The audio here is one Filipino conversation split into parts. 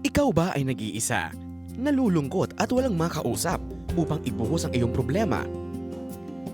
Ikaw ba ay nag-iisa? Nalulungkot at walang makausap upang ibuhos ang iyong problema?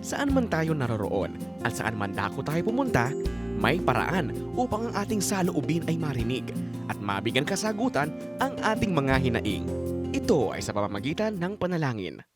Saan man tayo naroroon at saan man dako tayo pumunta, may paraan upang ang ating saloobin ay marinig at mabigyan kasagutan ang ating mga hinaing. Ito ay sa pamamagitan ng panalangin.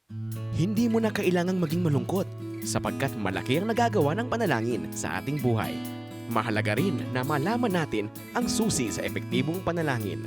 Hindi mo na kailangang maging malungkot sapagkat malaki ang nagagawa ng panalangin sa ating buhay. Mahalaga rin na malaman natin ang susi sa epektibong panalangin.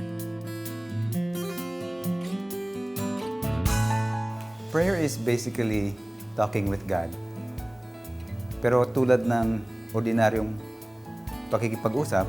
Prayer is basically talking with God. Pero tulad ng ordinaryong pakikipag-usap,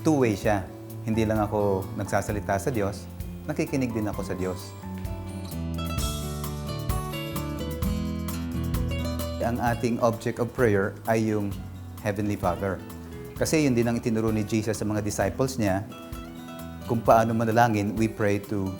two-way siya. Hindi lang ako nagsasalita sa Diyos, nakikinig din ako sa Diyos. Ang ating object of prayer ay yung Heavenly Father. Kasi yun din ang itinuro ni Jesus sa mga disciples niya, kung paano manalangin, we pray to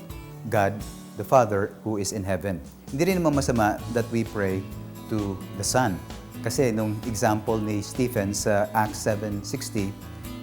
God the Father who is in heaven. Hindi rin naman masama that we pray to the Son. Kasi nung example ni Stephen sa Acts 7.60,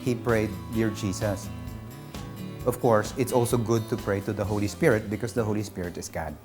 he prayed, Dear Jesus. Of course, it's also good to pray to the Holy Spirit because the Holy Spirit is God.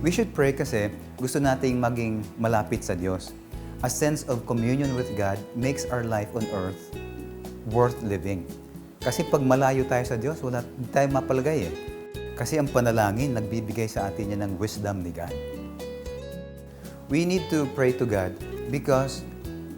We should pray kasi gusto nating maging malapit sa Diyos. A sense of communion with God makes our life on earth worth living. Kasi pag malayo tayo sa Diyos, wala tayo mapalagay eh. Kasi ang panalangin, nagbibigay sa atin yan ng wisdom ni God. We need to pray to God because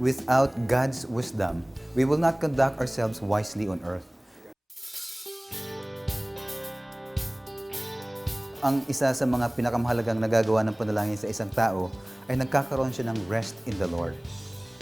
without God's wisdom, we will not conduct ourselves wisely on earth. ang isa sa mga pinakamahalagang nagagawa ng panalangin sa isang tao ay nagkakaroon siya ng rest in the Lord.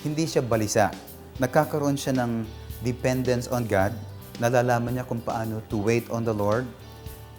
Hindi siya balisa. Nagkakaroon siya ng dependence on God. Nalalaman niya kung paano to wait on the Lord.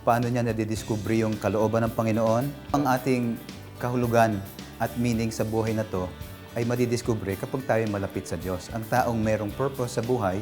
Paano niya nadidiscover yung kalooban ng Panginoon. Ang ating kahulugan at meaning sa buhay na to ay madidiscover kapag tayo malapit sa Diyos. Ang taong merong purpose sa buhay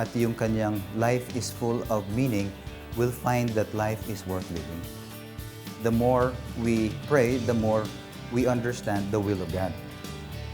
at yung kanyang life is full of meaning will find that life is worth living the more we pray, the more we understand the will of God.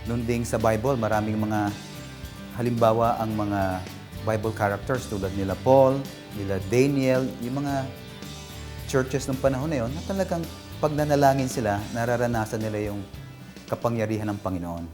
Noon ding sa Bible, maraming mga halimbawa ang mga Bible characters tulad nila Paul, nila Daniel, yung mga churches ng panahon na yun, na talagang pag nanalangin sila, nararanasan nila yung kapangyarihan ng Panginoon.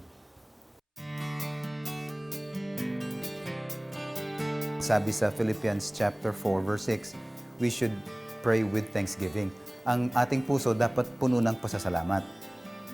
Sabi sa Philippians chapter 4 verse 6, we should pray with thanksgiving. Ang ating puso dapat puno ng pasasalamat.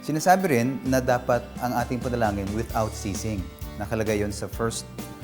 Sinasabi rin na dapat ang ating panalangin without ceasing. Nakalagay yon sa 1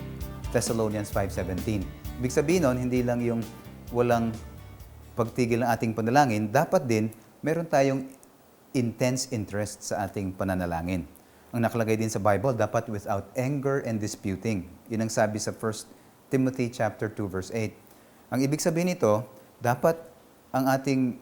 Thessalonians 5.17. Ibig sabihin nun, hindi lang yung walang pagtigil ng ating panalangin, dapat din meron tayong intense interest sa ating pananalangin. Ang nakalagay din sa Bible, dapat without anger and disputing. Yun ang sabi sa 1 Timothy chapter 2 verse 8. Ang ibig sabihin nito, dapat ang ating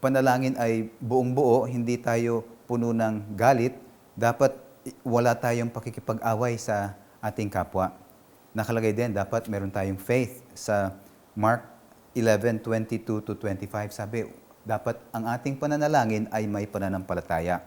panalangin ay buong buo, hindi tayo puno ng galit, dapat wala tayong pakikipag-away sa ating kapwa. Nakalagay din, dapat meron tayong faith. Sa Mark 11:22 to 25, sabi, dapat ang ating pananalangin ay may pananampalataya.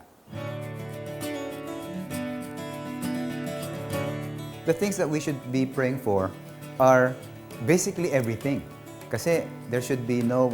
The things that we should be praying for are basically everything. Kasi there should be no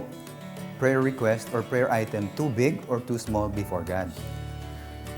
prayer request or prayer item too big or too small before God.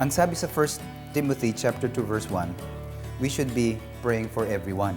Ang sabi sa 1 Timothy chapter 2 verse 1, we should be praying for everyone.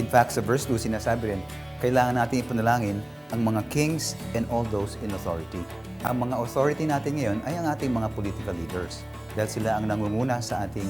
In fact, sa verse 2 sinasabi rin, kailangan natin ipanalangin ang mga kings and all those in authority. Ang mga authority natin ngayon ay ang ating mga political leaders dahil sila ang nangunguna sa ating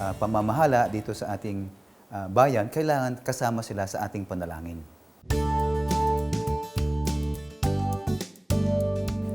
ah, pamamahala dito sa ating ah, bayan, kailangan kasama sila sa ating panalangin.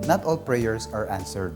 Not all prayers are answered.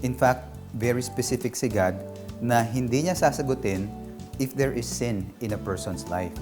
In fact, very specific si God na hindi niya sasagutin if there is sin in a person's life.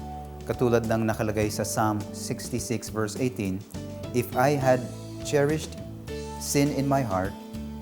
Katulad ng nakalagay sa Psalm 66 verse 18, If I had cherished sin in my heart,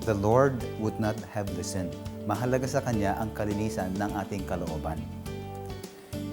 the Lord would not have listened. Mahalaga sa Kanya ang kalinisan ng ating kalooban.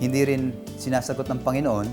Hindi rin sinasagot ng Panginoon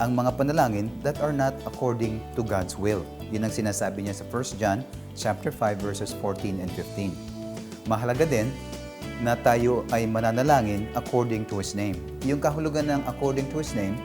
ang mga panalangin that are not according to God's will. Yun ang sinasabi niya sa 1 John chapter 5 verses 14 and 15. Mahalaga din na tayo ay mananalangin according to His name. Yung kahulugan ng according to His name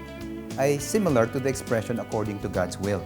ay similar to the expression according to God's will.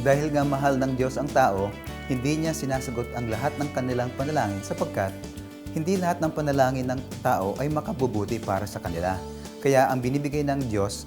Dahil nga mahal ng Diyos ang tao, hindi niya sinasagot ang lahat ng kanilang panalangin sapagkat hindi lahat ng panalangin ng tao ay makabubuti para sa kanila. Kaya ang binibigay ng Diyos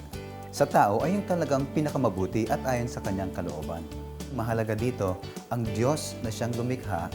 sa tao ay yung talagang pinakamabuti at ayon sa kanyang kalooban. Mahalaga dito, ang Diyos na siyang lumikha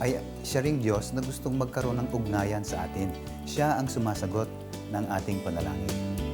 ay siya ring Diyos na gustong magkaroon ng ugnayan sa atin. Siya ang sumasagot ng ating panalangin.